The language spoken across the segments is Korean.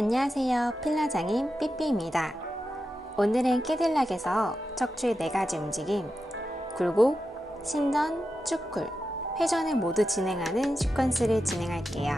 안녕하세요. 필라장인 삐삐입니다. 오늘은 캐딜락에서 척추의 네 가지 움직임, 굴곡, 신전, 축굴, 회전을 모두 진행하는 시퀀스를 진행할게요.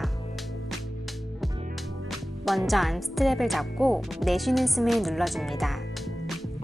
먼저 안 스트랩을 잡고 내쉬는 숨을 눌러줍니다.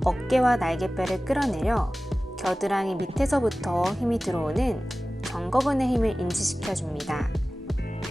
어깨와 날개뼈를 끌어내려 겨드랑이 밑에서부터 힘이 들어오는 정거근의 힘을 인지시켜 줍니다.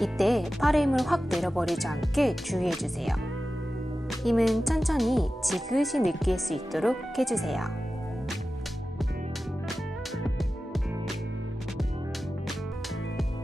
이때 팔의 힘을 확 내려버리지 않게 주의해주세요. 힘은 천천히 지그시 느낄 수 있도록 해주세요.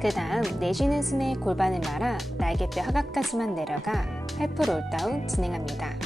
그 다음 내쉬는 숨에 골반을 말아 날개뼈 하각까지만 내려가 팔풀 롤다운 진행합니다.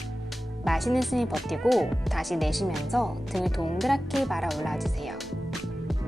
마시는 숨이 버티고 다시 내쉬면서 등을 동그랗게 말아 올라와주세요.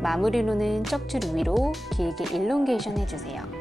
마무리로는 척추를 위로 길게 일롱게이션 해주세요.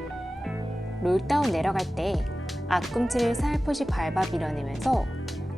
롤다운 내려갈 때 앞꿈치를 살포시 밟아 밀어내면서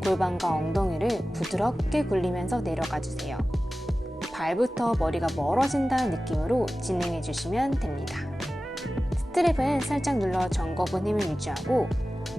골반과 엉덩이를 부드럽게 굴리면서 내려가 주세요. 발부터 머리가 멀어진다는 느낌으로 진행해 주시면 됩니다. 스트랩은 살짝 눌러 전거근 힘을 유지하고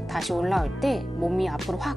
다시 올라올 때 몸이 앞으로 확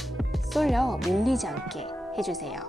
쏠려 밀리지 않게 해주세요.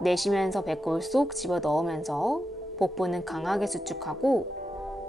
내쉬면서 배꼽을 쏙 집어 넣으면서 복부는 강하게 수축하고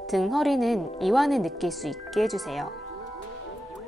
등 허리는 이완을 느낄 수 있게 해주세요.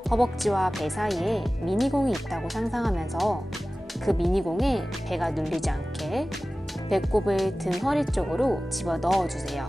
허벅지와 배 사이에 미니공이 있다고 상상하면서 그 미니공에 배가 눌리지 않게 배꼽을 등 허리 쪽으로 집어 넣어주세요.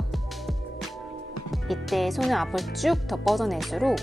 이때 손을 앞으로 쭉 더 뻗어낼수록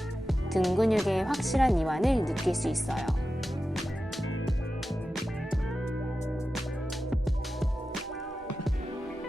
등 근육의 확실한 이완을 느낄 수 있어요.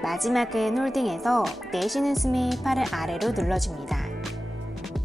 마지막은 홀딩해서 내쉬는 숨에 팔을 아래로 눌러줍니다.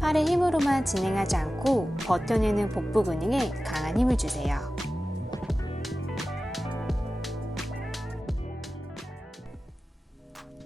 팔의 힘으로만 진행하지 않고 버텨내는 복부 근육에 강한 힘을 주세요.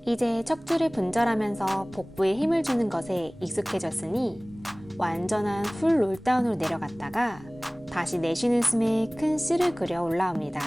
이제 척추를 분절하면서 복부에 힘을 주는 것에 익숙해졌으니 완전한 풀 롤다운으로 내려갔다가 다시 내쉬는 숨에 큰 C를 그려 올라옵니다.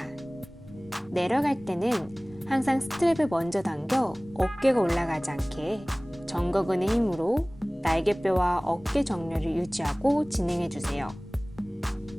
내려갈 때는 항상 스트랩을 먼저 당겨 어깨가 올라가지 않게 정거근의 힘으로 날개뼈와 어깨 정렬을 유지하고 진행해 주세요.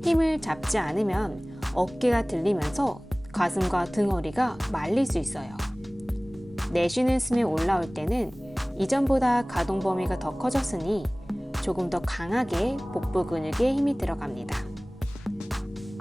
힘을 잡지 않으면 어깨가 들리면서 가슴과 등허리가 말릴 수 있어요. 내쉬는 숨에 올라올 때는 이전보다 가동 범위가 더 커졌으니 조금 더 강하게 복부 근육에 힘이 들어갑니다.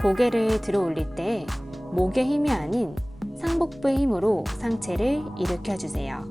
고개를 들어 올릴 때 목의 힘이 아닌 상복부의 힘으로 상체를 일으켜 주세요.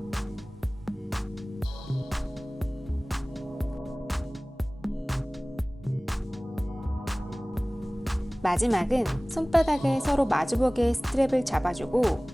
마지막은 손바닥을 서로 마주보게 스트랩을 잡아주고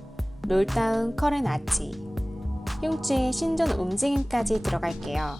롤다운 컬앤 아치, 흉추의 신전 움직임까지 들어갈게요.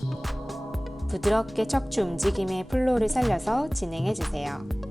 부드럽게 척추 움직임의 플로우를 살려서 진행해주세요.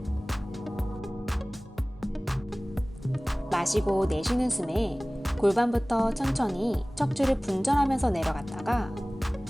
마시고 내쉬는 숨에 골반부터 천천히 척추를 분절하면서 내려갔다가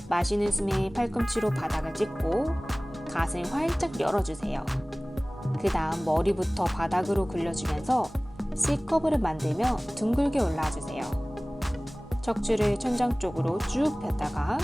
마시는 숨에 팔꿈치로 바닥을 찍고 가슴을 활짝 열어주세요. 그 다음 머리부터 바닥으로 굴려주면서 C커브를 만들며 둥글게 올라와주세요. 척추를 천장 쪽으로 쭉 폈다가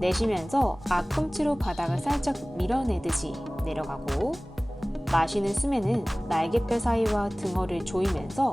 내쉬면서 앞꿈치로 바닥을 살짝 밀어내듯이 내려가고 마시는 숨에는 날개뼈 사이와 등어를 조이면서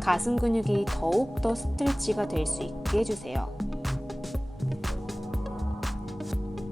가슴 근육이 더욱 더 스트레치가 될 수 있게 해주세요.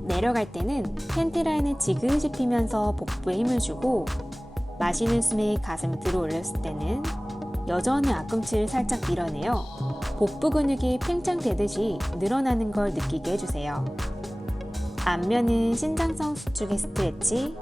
내려갈 때는 팬티 라인을 지그시 피면서 복부에 힘을 주고 마시는 숨에 가슴을 들어 올렸을 때는 여전히 앞꿈치를 살짝 밀어내어 복부 근육이 팽창되듯이 늘어나는 걸 느끼게 해주세요. 앞면은 신장성 수축의 스트레치,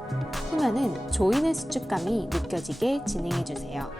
후면은 조이는 수축감이 느껴지게 진행해주세요.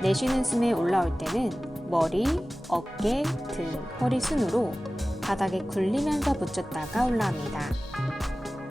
내쉬는 숨에 올라올 때는 머리, 어깨, 등, 허리 순으로 바닥에 굴리면서 붙였다가 올라옵니다.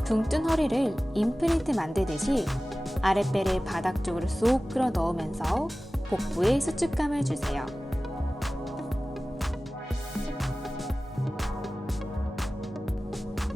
둥뜬 허리를 임프린트 만들듯이 아랫배를 바닥 쪽으로 쏙 끌어 넣으면서 복부에 수축감을 주세요.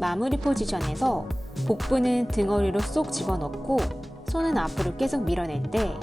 마무리 포지션에서 복부는 등허리로 쏙 집어넣고 손은 앞으로 계속 밀어낼 때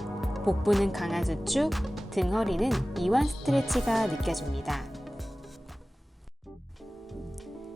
복부는 강한 수축, 등허리는 이완 스트레치가 느껴집니다.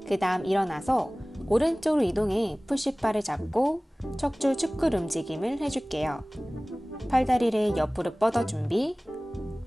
그 다음 일어나서 오른쪽으로 이동해 푸시바를 잡고 척추 축굴 움직임을 해줄게요. 팔다리를 옆으로 뻗어 준비.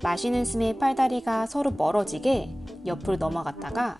마시는 숨에 팔다리가 서로 멀어지게 옆으로 넘어갔다가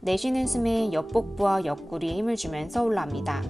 내쉬는 숨에 옆복부와 옆구리에 힘을 주면서 올라옵니다.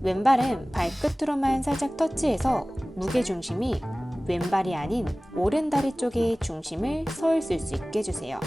왼발은 발끝으로만 살짝 터치해서 무게 중심이 왼발이 아닌 오른다리 쪽에 중심을 서 있을 수 있게 해주세요.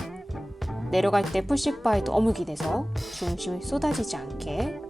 내려갈 때 푸시바에 너무 기대서 중심이 쏟아지지 않게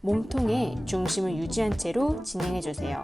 몸통에 중심을 유지한 채로 진행해주세요.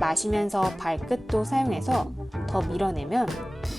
마시면서 발끝도 사용해서 더 밀어내면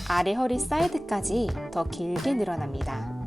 아래 허리 사이드까지 더 길게 늘어납니다.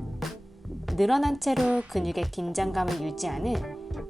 늘어난 채로 근육의 긴장감을 유지하는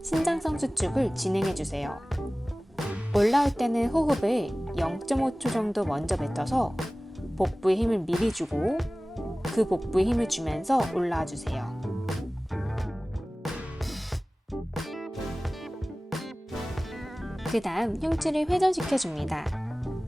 신장성 수축을 진행해 주세요. 올라올 때는 호흡을 0.5초 정도 먼저 뱉어서 복부에 힘을 미리 주고 그 복부에 힘을 주면서 올라와 주세요. 그 다음 흉추를 회전시켜 줍니다.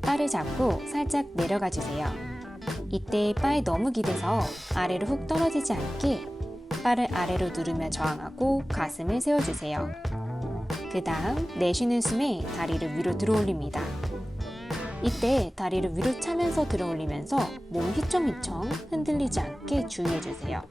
바를 잡고 살짝 내려가 주세요. 이때 바에 너무 기대서 아래로 훅 떨어지지 않게 바를 아래로 누르며 저항하고 가슴을 세워주세요. 그 다음 내쉬는 숨에 다리를 위로 들어 올립니다. 이때 다리를 위로 차면서 들어 올리면서 몸 휘청휘청 흔들리지 않게 주의해주세요.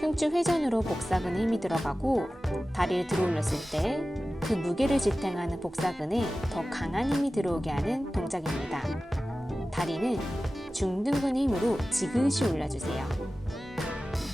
흉추 회전으로 복사근에 힘이 들어가고 다리를 들어 올렸을 때 그 무게를 지탱하는 복사근에 더 강한 힘이 들어오게 하는 동작입니다. 다리는 중등근의 힘으로 지그시 올려주세요.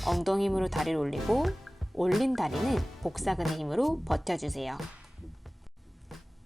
엉덩이 힘으로 다리를 올리고 올린 다리는 복사근의 힘으로 버텨주세요.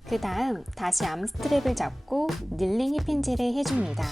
그 다음 다시 암스트랩을 잡고 닐링 힙힌지를 해줍니다.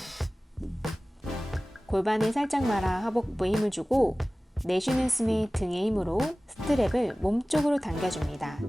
골반을 살짝 말아 하복부에 힘을 주고 내쉬는 숨에 등의 힘으로 스트랩을 몸쪽으로 당겨줍니다.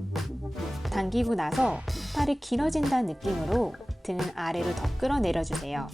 당기고 나서 팔이 길어진다는 느낌으로 등을 아래로 더 끌어내려주세요.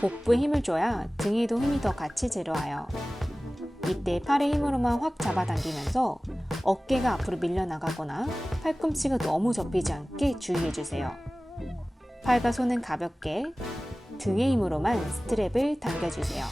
복부에 힘을 줘야 등에도 힘이 더 같이 들어와요. 이때 팔의 힘으로만 확 잡아당기면서 어깨가 앞으로 밀려나가거나 팔꿈치가 너무 접히지 않게 주의해주세요. 팔과 손은 가볍게 등의 힘으로만 스트랩을 당겨주세요.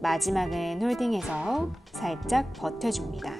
마지막은 홀딩해서 살짝 버텨줍니다.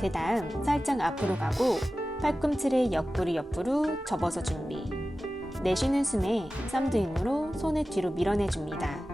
그 다음 살짝 앞으로 가고 팔꿈치를 옆구리 옆으로 접어서 준비. 내쉬는 숨에 쌈도 힘으로 손을 뒤로 밀어내줍니다.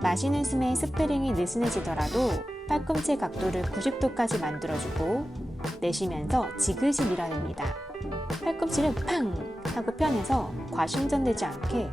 마시는 숨에 스프링이 느슨해지더라도 팔꿈치 각도를 90도까지 만들어주고 내쉬면서 지그시 밀어냅니다. 팔꿈치를 팡! 하고 펴내서 과신전되지 않게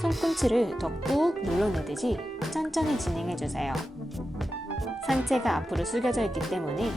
손꿈치를 더 꾹 눌러내듯이 천천히 진행해 주세요. 상체가 앞으로 숙여져 있기 때문에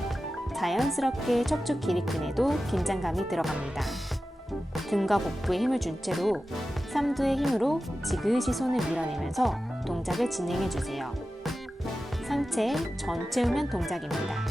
자연스럽게 척추 기립근에도 긴장감이 들어갑니다. 등과 복부에 힘을 준 채로 삼두의 힘으로 지그시 손을 밀어내면서 동작을 진행해 주세요. 상체 전체 후면 동작입니다.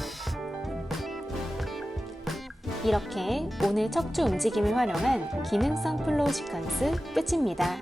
이렇게 오늘 척추 움직임을 활용한 기능성 플로우 시퀀스 끝입니다.